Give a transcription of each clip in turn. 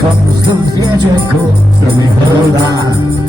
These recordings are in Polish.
komu znów wiedzie ku To mnie chuda,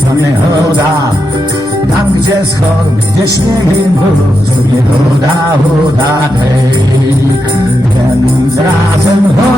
to mnie chuda Tam gdzie schod, gdzie śnieg i mróz To mnie chuda, chuda tej Więc razem ho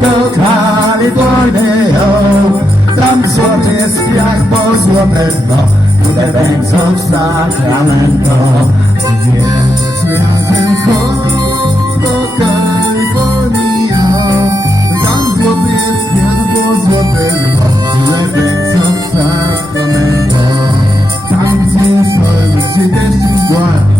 do Kalifornii ho Tam złoty jest piach, bo złote dno. Tutaj w Sacramento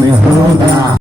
没有，没 有。